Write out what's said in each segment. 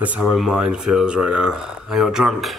That's how my mind feels right now. I got drunk.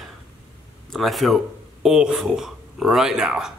And I feel awful right now.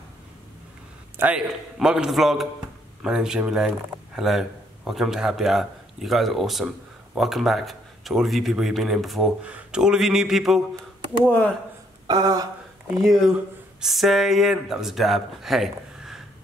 Hey, welcome to the vlog. My name's Jamie Laing. Hello. Welcome to Happy Hour. You guys are awesome. Welcome back to all of you people who've been here before. To all of you new people, what are you saying? That was a dab. Hey,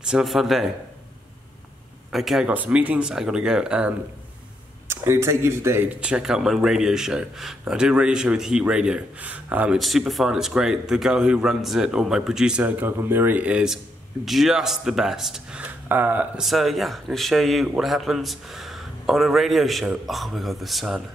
it's a fun day. Okay, I got some meetings, I gotta go, and I'm going to take you today to check out my radio show. Now, I do a radio show with Heat Radio. Um, it's super fun, it's great. The girl who runs it, or my producer, called Miri, is just the best. Uh, so, yeah, I'm going to show you what happens on a radio show. Oh my god, the sun.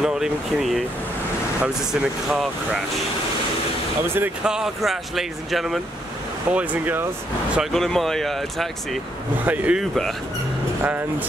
Not even kidding you. I was just in a car crash. I was in a car crash, ladies and gentlemen boys and girls. So I got in my uh, taxi, my Uber, and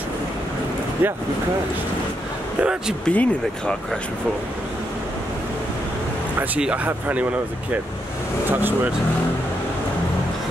yeah, we crashed. Never actually been in a car crash before. Actually, I have apparently when I was a kid. Touch wood.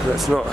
Let's not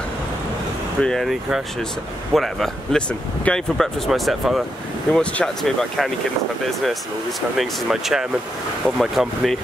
be any crashes. Whatever. Listen, going for breakfast with my stepfather. He wants to chat to me about candy kittens, my business, and all these kind of things. He's my chairman of my company.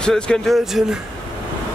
So let's go and do it. And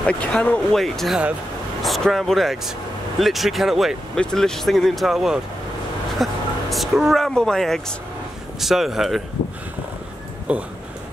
I cannot wait to have scrambled eggs. Literally cannot wait. Most delicious thing in the entire world. Scramble my eggs. Soho. Oh,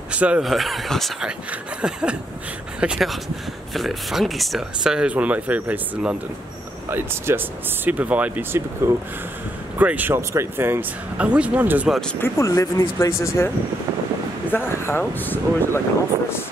Soho. Oh, sorry. okay, I feel a bit funky still. Soho is one of my favourite places in London. Uh, it's just super vibey, super cool. Great shops, great things. I always wonder as well, does people live in these places here? Is that a house or is it like an office?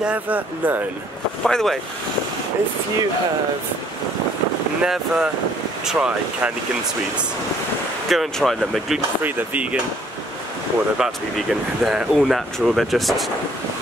Never known. By the way, if you have never tried candy cane sweets, go and try them. They're gluten free, they're vegan, or they're about to be vegan. They're all natural, they're just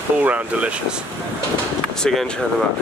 all round delicious. So go and try them out.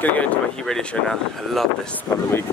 Gonna go into my heat radio show now. I love this part of the week.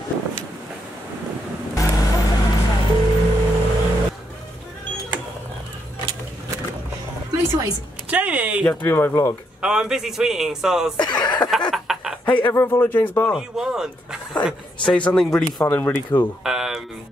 Motorways. Jamie! You have to be in my vlog. Oh, I'm busy tweeting, so I was, Hey, everyone follow James Barr. what do you want? Say something really fun and really cool. Um,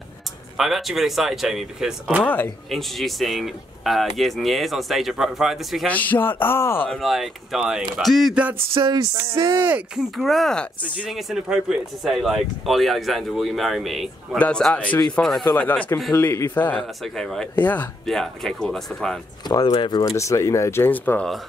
I'm actually really excited, Jamie, because Why? I'm introducing uh, Years and Years on stage at Pride this weekend. Shut up! I'm like dying about it. Dude, that's so sick! Congrats! So do you think it's inappropriate to say like, Ollie Alexander, will you marry me? That's I'm on stage? absolutely fine. I feel like that's completely Yeah, fair. that's okay, right? Yeah. Yeah, okay, cool, that's the plan. By the way, everyone, just to let you know, James Barr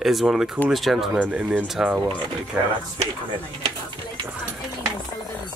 is one of the coolest gentlemen in the entire world, okay?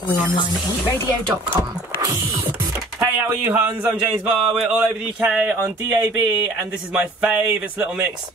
We're online at heatradio.com. Hey, how are you, Huns? I'm James Barr. We're all over the UK on DAB, and this is my fave. It's Little Mix.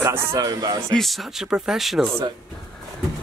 That's so embarrassing. He's such a professional. So-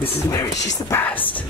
This is Mary. She's the best.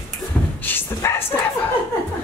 She's the best ever.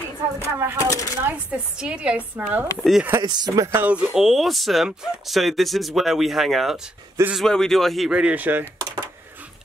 Why don't you tell the camera how nice this studio smells? Yeah, it smells awesome. So this is where we hang out. This is where we do our Heat Radio show.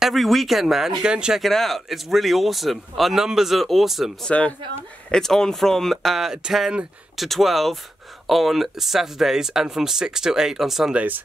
Every weekend, man. Go and check it out. It's really awesome. Our numbers are awesome. So time's it on? it's on from uh, 10 to 12 on Saturdays and from 6 to 8 on Sundays.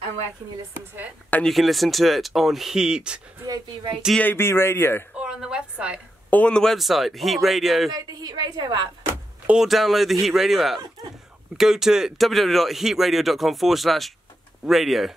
And where can you listen to it? And you can listen to it on Heat DAB radio DAB Radio or on the website. Or on the website Heat Or Radio Download the Heat Radio app. or download the Heat Radio app. Go to www.heatradio.com forward slash radio.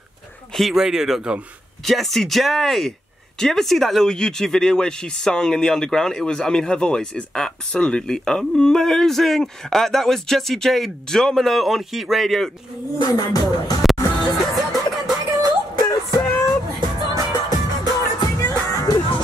Heatradio.com. Jessie J! Do you ever see that little YouTube video where she sung in the underground? It was, I mean, her voice is absolutely amazing. Uh, that was Jessie J Domino on Heat Radio.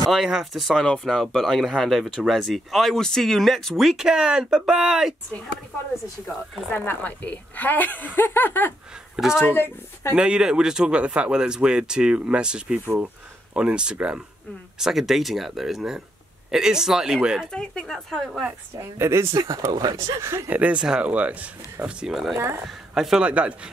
I have to sign off now, but I'm going to hand over to Rezzy. I will see you next weekend. Bye bye. How many followers has she got? Because then that might be. Hey! We just Oh, talk. so- No, you don't. We just talk about the fact whether it's weird to message people on Instagram. Mm. It's like a dating app, though, isn't it? It is slightly I weird. I don't think that's how it works, James. It is how it works. it is how it works. After you, my lady. Yeah? I feel like that.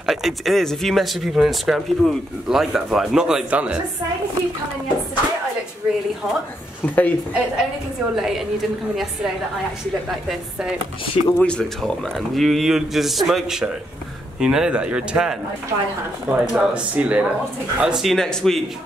It, it is. If you message people on Instagram, people like that vibe. Not that they've done it. Just saying, if you'd come in yesterday, really hot. It's only because you're late and you didn't come in yesterday that I actually look like this. So she always looks hot, man. You, you're just a smoke show. You know that. You're a ten. bye, Han. Right, I'll see you later. I'll see you next week.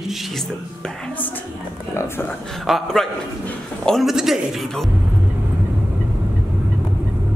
She's the best. Love her. Uh, right, on with the day, people.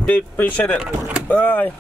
Appreciate it. Bye.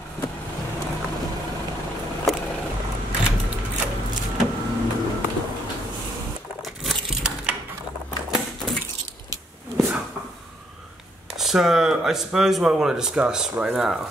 So, I suppose what I want to discuss right now,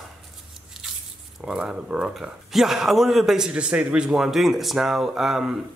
while I have a Berocca. Yeah, I wanted to basically just say the reason why I'm doing this. Now, um,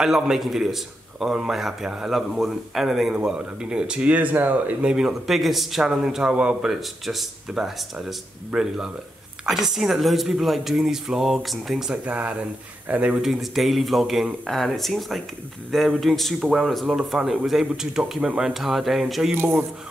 I love making videos on my happy hour. I love it more than anything in the world. I've been doing it two years now. It may be not the biggest channel in the entire world, but it's just the best. I just really love it. I just seen that loads of people like doing these vlogs and things like that, and, and they were doing this daily vlogging, and it seems like they were doing super well, and it was a lot of fun. It was able to document my entire day and show you more of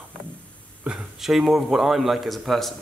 show you more of what I'm like as a person.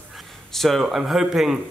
So I'm hoping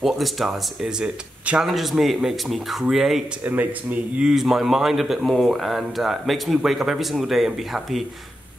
what this does is it challenges me, it makes me create, it makes me use my mind a bit more, and uh, makes me wake up every single day and be happy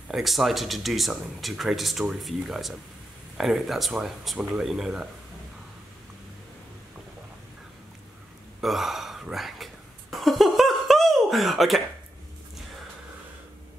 and excited to do something, to create a story for you guys. Anyway, that's why I just wanted to let you know that. Ugh, rank. okay.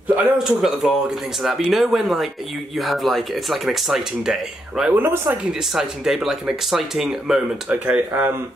I know I was talking about the vlog and things like that, but you know when like you, you have like it's like an exciting day, right? Well, not it's like an exciting day, but like an exciting moment. Okay, um,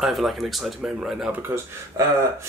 I have like an exciting moment right now because uh,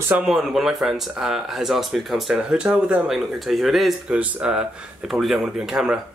someone, one of my friends, uh, has asked me to come stay in a hotel with them. I'm not going to tell you who it is because uh, they probably don't want to be on camera.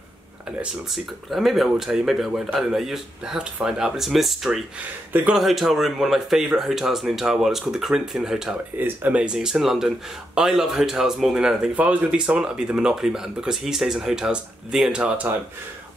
I know it's a little secret, uh, maybe I will tell you, maybe I won't. I don't know. You just have to find out. But it's a mystery. They've got a hotel room, one of my favourite hotels in the entire world. It's called the Corinthian Hotel. It is amazing. It's in London. I love hotels more than anything. If I was going to be someone, I'd be the Monopoly man because he stays in hotels the entire time.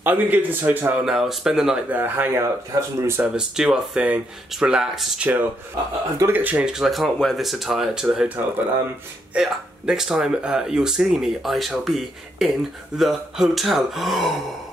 I'm going to go to this hotel now, spend the night there, hang out, have some room service, do our thing, just relax, just chill. I, have got to get changed because I can't wear this attire to the hotel, but um, yeah, next time uh, you'll see me, I shall be in the hotel.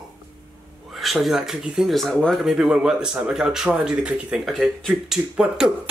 Shall I do that clicky thing? Does that work? Maybe it won't work this time. Okay, I'll try and do the clicky thing. Okay, three, two, one, go!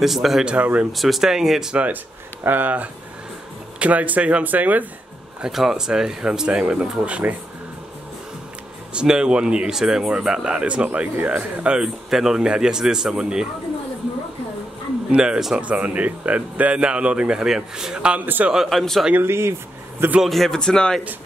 This is the hotel room. So we're staying here tonight. Uh, can I say who I'm staying with? I can't say who I'm staying with, unfortunately. It's no one new, so don't worry about that. It's not like, yeah. Oh, they're nodding their head. Yes, it is someone new. No, it's not someone new. They're, they're now nodding their head again. Um, so I, am sorry, I'm going to leave the vlog here for tonight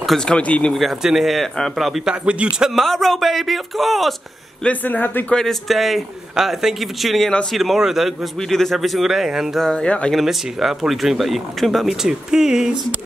because it's coming to evening. We're going to have dinner here, uh, but I'll be back with you tomorrow, baby, of course. Listen, have the greatest day. Uh, thank you for tuning in. I'll see you tomorrow, though, because we do this every single day. And uh, yeah, I'm going to miss you. I'll probably dream about you. Dream about me, too. Peace.